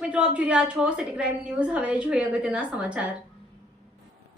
આપ જોઈ રહ્યા છો સિટી ક્રાઇમ ન્યૂઝ હવે જોઈએ અગત્યના સમાચાર.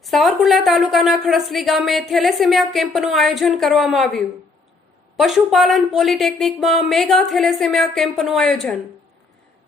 સાવરકુંડલા તાલુકાના ખડસલી ગામે થેલેસેમિયા કેમ્પનું આયોજન કરવામાં આવ્યું. પશુપાલન પોલિટેકનિકમાં મેગા થેલેસેમિયા કેમ્પનું આયોજન.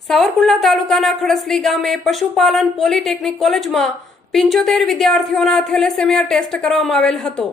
સાવરકુંડલા તાલુકાના ખડસલી ગામે પશુપાલન પોલિટેકનિક કોલેજમાં પંચોતેર વિદ્યાર્થીઓના થેલેસેમિયા ટેસ્ટ કરવામાં આવેલ હતો.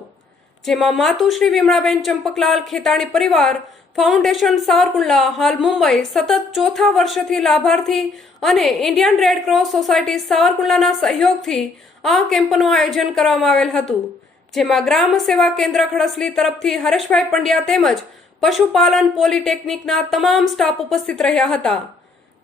જેમાં માતુશ્રી વિમળાબેન ચંપકલાલ ખેતાણી પરિવાર, ફાઉન્ડેશન સાવરકુંડલા, હાલ મુંબઈ, સતત ચોથા વર્ષથી લાભાર્થી અને ઇન્ડિયન રેડ ક્રોસ સોસાયટી સાવરકુંડલાના સહયોગથી આ કેમ્પનું આયોજન કરવામાં આવેલ હતું, જેમાં ગ્રામ સેવા કેન્દ્ર ખડસલી તરફથી હરેશભાઈ પંડ્યા તેમજ પશુપાલન પોલિટેકનિકના તમામ સ્ટાફ ઉપસ્થિત રહ્યા હતા.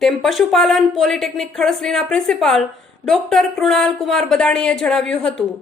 તેમ પશુપાલન પોલિટેકનિક ખડસલીના પ્રિન્સિપાલ ડોક્ટર કૃણાલ કુમાર બદાણીએ જણાવ્યું હતું.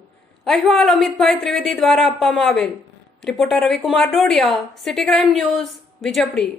અહેવાલ અમિતભાઈ ત્રિવેદી દ્વારા આપવામાં આવેલ. Reporter Ravikumar Dodiya city crime news Vijapadi